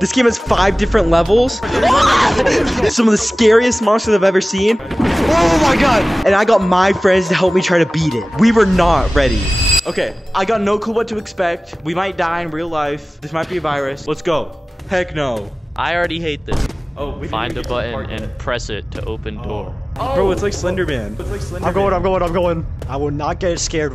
This game has five different levels. Some of the scariest monsters I've ever seen. Oh my god! And I got my friends to help me try to beat it. We were not ready. Okay, I got no clue what to expect. We might die in real life. This might be a virus. Let's go. Heck no. I already hate this. Oh, we Find a button and press it to open oh. door. Oh. Bro, it's like Slenderman. It's like Slenderman. I'm going, I'm going, I'm going. I will not get scared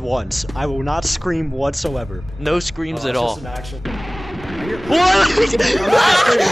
once. I will not scream whatsoever. No screams oh, at all. Action.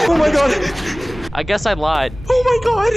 oh my god. I guess I lied. Oh my god.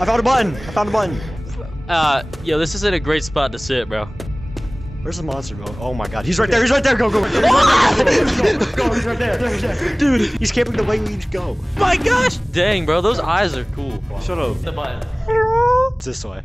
I found a button. I found a button. Uh, yo, this isn't a great spot to sit, bro. Where's the monster go? Oh my god, he's right there, he's right there, go, go. go, go, go, he's right there, there, there. Dude, he's camping the way we need to go. My gosh. Dang, bro, those eyes are cool. Shut up. The button. It's this way.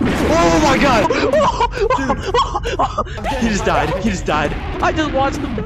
Oh my god. Dude. he just died. He just died. I just watched them. die.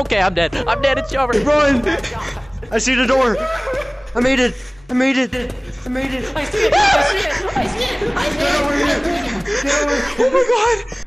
Okay, I'm dead. I'm dead. It's over. Run. I see the door. I made it. I made it. I made it. I see it. I see it. I see it. I see it. Oh my god.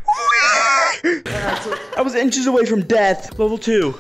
I was inches away from death. Level two.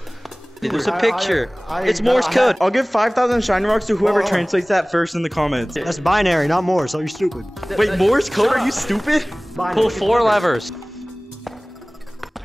There's a picture. I- it's Morse I- code. I'll give 5,000 shiny rocks to whoever Oh. translates that first in the comments. That's binary, not Morse. so you're stupid. Wait, Morse code? Are you stupid? Pull four levers.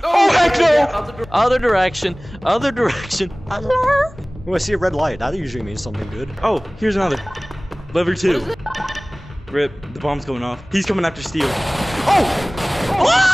Oh, oh heck no! Other direction. Other direction. Oh, I see a red light. That usually means something good. Oh, here's another. Lever two. Rip, the bomb's going off. He's coming after Steel. Oh! oh!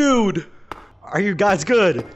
Dude! Are you guys good?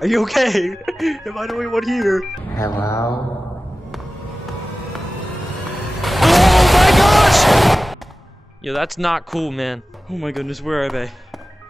Are you okay? Am I the only one here? Hello? Oh my gosh! Yo, that's not cool, man. Oh my goodness, where are they?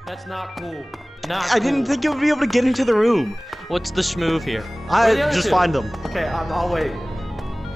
That's not cool. Not I didn't think you would be able to get into the room. What's the schmoove here? I just two? find them. Okay, I'm, I'll wait.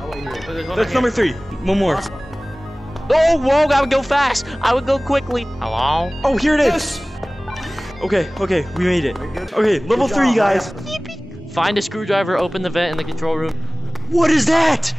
I'll wait here. Oh, that's number three. One more. Oh, whoa, I would go fast. I would go quickly. Hello? Oh, here it is. Okay, okay, we made it. Okay, level Good three, job, guys. Find a screwdriver, open the vent in the control room. What is that?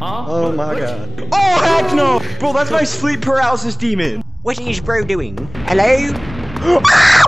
Huh? Oh my god. Oh heck no! Bro, that's my sleep paralysis demon. What is bro doing? Hello? Ah!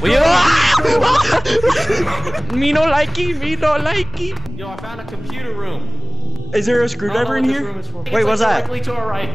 Will you? me no likey, me no likey. Yo, I found a computer room. Is there a screwdriver in here? Wait, what's that? Directly to our right.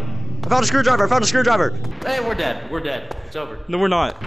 I found a screwdriver. I found a screwdriver. Hey, we're dead. We're dead. It's over. No, we're not.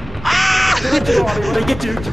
They get duped.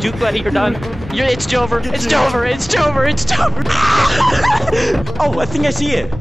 Duke, buddy, you're done. You're, it's Jover. It's Jover. It's Jover. It's Jover. Oh, I think I see it.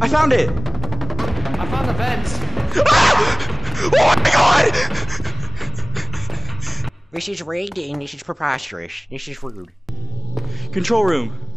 I found it. I found the vents. Ah! Oh my god! This is rigged and this is preposterous. This is rude. Control room.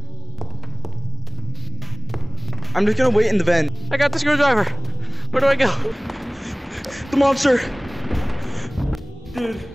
I'm just gonna wait in the vent. I got the screwdriver. Where do I go? The monster. Dude.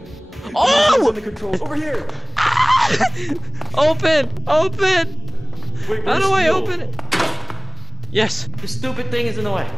Oh! Over here. Open! Open! How do I open it? Yes. The stupid thing is in the way.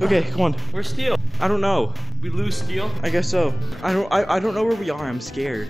Okay, come on. Where's Steel? I don't know. We lose Steel. I guess so. I don't. I, I don't know where we are. I'm scared.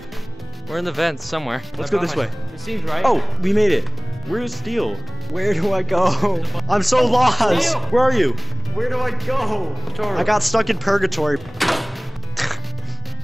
We're in the vents somewhere. Let's go this way. It seems right. Oh, we made it. Where's Steel? Where do I go? I'm so lost. Steel! Where are you? Where do I go? Control. I got stuck in purgatory.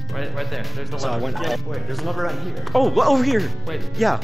right, right there. There's the So lever. went out. Wait, there's another right here. Oh, over here. Wait. Yeah.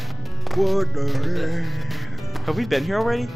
What the? Have we been here already?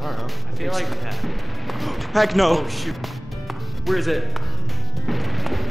I don't know. I feel like we have. Heck no. Oh, shoot. Where is it?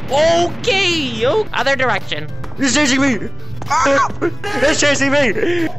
Okay. Oh, other direction. It's chasing me. Ah! it's chasing me.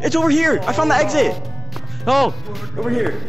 It's over here. I found the exit. Oh, Over here.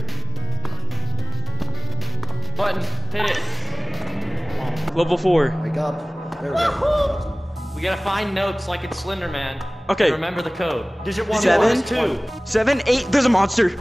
button. Hit it. Level four. Wake up. There we go. We gotta find notes like it's Slender Man. Okay. Remember the code. Digit one. Seven? one. Seven, eight. There's a monster.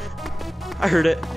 I heard it.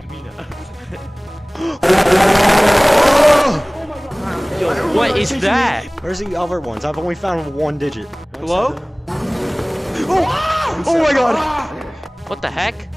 What is that? Where's the other ones? I've only found one digit. Hello? Oh! Oh my god! What the heck?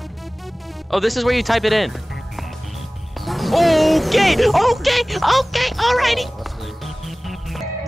Oh, this is where you type it in. Okay, okay, okay, alrighty.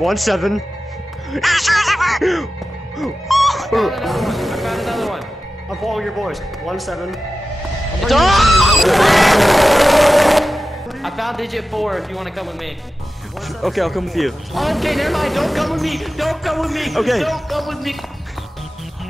One seven. I found another one. I'm following your voice. One seven. I'm I found digit four if you want to come with me. Okay, I'll come with you. Okay, never mind. Don't come with me. Don't come with me. Okay. Don't come with me.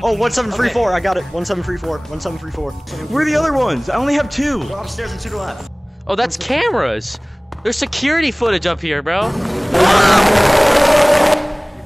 Oh, 1734. I got it. 1734. 1734. Where are the other ones? I only have two. Go upstairs and to the left. Oh, that's cameras. There's security footage up here, bro. You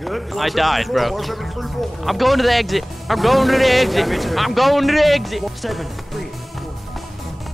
good? I died, bro. 1734. I'm going to the exit. I'm going to the exit. me. I'm going to the exit. Seven, three, four,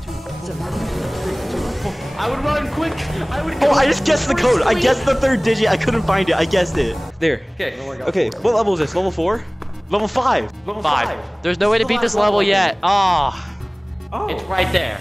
two, seven, three, two, four. I would run quick. I would. Oh, I just guessed the code. I guessed the third digit. I couldn't find it. I guessed it. There. Okay. Oh okay, what level is this? Level four? Level five. Level Five. There's no way to beat this level yet. Ah. Oh. It's right there.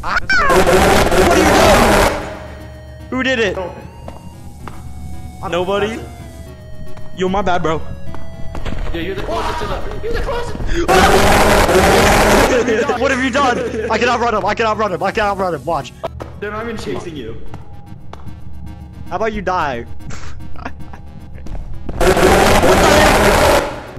What are you doing? Who did it? Nobody? Yo, my bad, bro. Yeah, you're the closest to the. You're the closest. what have you done? I can outrun him. I can outrun him. I can outrun him. Watch. Then I'm chasing you. How about you die?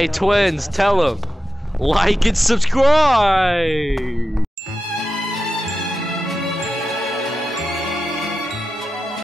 Hey, twins, tell them. Like and subscribe.